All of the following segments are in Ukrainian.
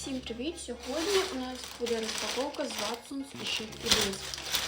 Всім привіт! Сьогодні у нас буде розпаковка з Watsons і Chic і Bliss.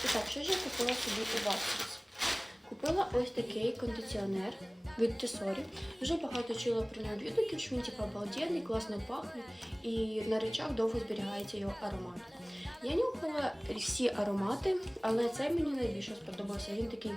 І так, що ж я купила собі у Watsons? Купила ось такий кондиціонер від Тесорі. Дуже багато чула про нього відгуків, що він типу обалденний, класно пахне і на речах довго зберігається його аромат. Я нюхала всі аромати, але цей мені найбільше сподобався. Він такий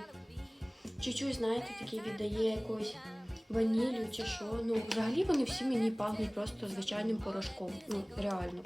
чуть-чуть, знаєте, такий віддає якоюсь ванілью чи що. Ну, взагалі вони всі мені пахнуть просто звичайним порошком. Ну, реально.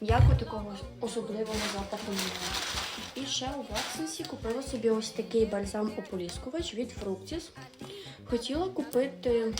Ніякого такого особливого запаху немає. І ще у Ваксенсі купила собі ось такий бальзам-ополіскувач від Fructis. Хотіла купити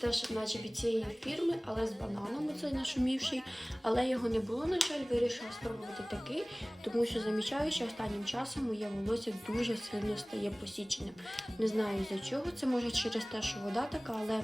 теж, наче від цієї фірми, але з бананом цей нашумівший. Але його не було, на жаль, вирішила спробувати такий, тому що замічаю, що останнім часом моє волосся дуже сильно стає посіченим. Не знаю за чого, це може через те, що вода така, але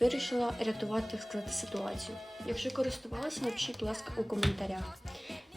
вирішила рятувати, так сказати, ситуацію. Якщо користувалася, напишіть, будь ласка, у коментарях.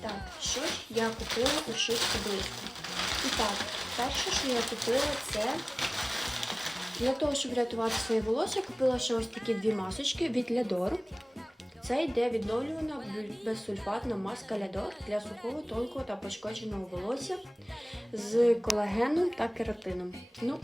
Так, що ж я купила у шишці близько. І так, перше, що я купила, це для того, щоб рятувати своє волосся, купила ще ось такі дві масочки від Лядор. Це йде відновлювана безсульфатна маска Лядор для сухого, тонкого та пошкодженого волосся з колагеном та кератином. Ну,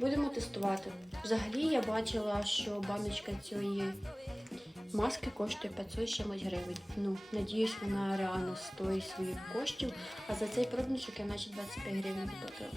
будемо тестувати. Взагалі я бачила, що баночка цієї маски коштує 500 чимось гривень. Ну, надіюсь, вона реально стоїть своїх коштів, а за цей пробничок я наче 25 гривень заплатила.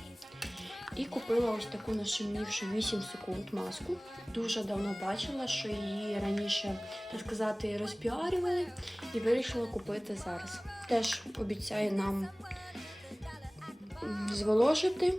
І купила ось таку нашумівшу 8 секунд маску. Дуже давно бачила, що її раніше, так сказати, розпіарювали і вирішила купити зараз. Теж обіцяє нам зволожити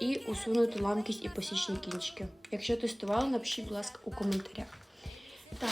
і усунути ламкість і посічні кінчики. Якщо тестували, напишіть, будь ласка, у коментарях. Так,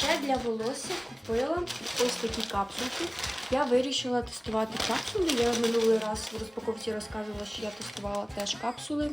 ще для волосся купила ось такі капсулки. Я вирішила тестувати капсули. Я минулий раз в розпаковці розказувала, що я тестувала теж капсули.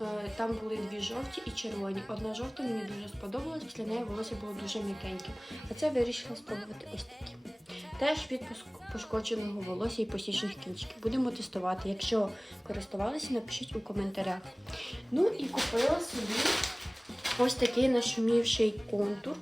Е, Там були дві жовті і червоні. Одна жовта мені дуже сподобалась, після неї волосся було дуже м'якеньке. А це вирішила спробувати ось такі. Теж від пошкодженого волосся і посічних кінчиків. Будемо тестувати. Якщо користувалися, напишіть у коментарях. Ну і купила собі ось такий нашумівший контур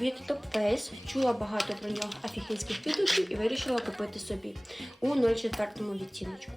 від Top Face. Чула багато про нього афігенських відгуків і вирішила купити собі у 04 відтіночку.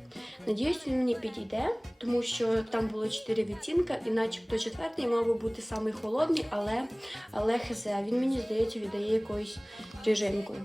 Надіюсь, він мені підійде, тому що там було 4 відтінка, і начебто четвертий мав би бути самий холодний, але, але хз, він мені здається віддає якоюсь режимку.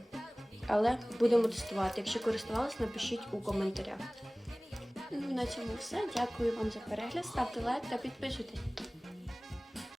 Але будемо тестувати. Якщо користувалися, напишіть у коментарях. Ну, на цьому все. Дякую вам за перегляд. Ставте лайк та підписуйтесь.